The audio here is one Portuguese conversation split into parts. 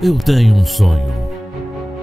Eu tenho um sonho.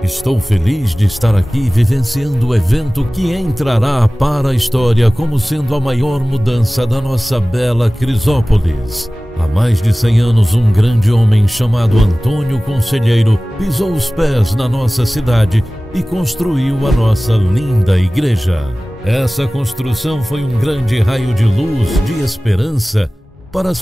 Estou feliz de estar aqui vivenciando o evento que entrará para a história como sendo a maior mudança da nossa bela Crisópolis. Há mais de 100 anos, um grande homem chamado Antônio Conselheiro pisou os pés na nossa cidade e construiu a nossa linda igreja. Essa construção foi um grande raio de luz, de esperança para as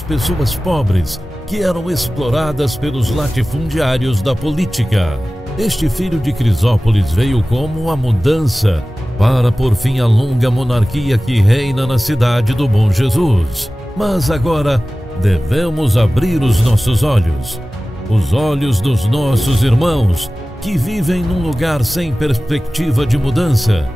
pessoas pobres que eram exploradas pelos latifundiários da política. Este filho de Crisópolis veio como a mudança para por fim a longa monarquia que reina na cidade do Bom Jesus. Mas agora devemos abrir os nossos olhos, os olhos dos nossos irmãos que vivem num lugar sem perspectiva de mudança,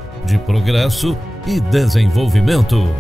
de progresso e desenvolvimento.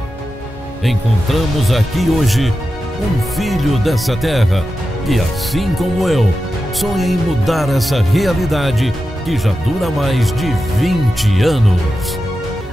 Encontramos aqui hoje um filho dessa terra que, assim como eu, sonha em mudar essa realidade que já dura mais de 20 anos.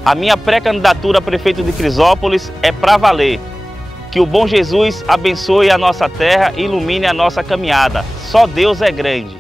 A minha pré-candidatura a prefeito de Crisópolis é para valer. Que o bom Jesus abençoe a nossa terra e ilumine a nossa caminhada. Só Deus é grande.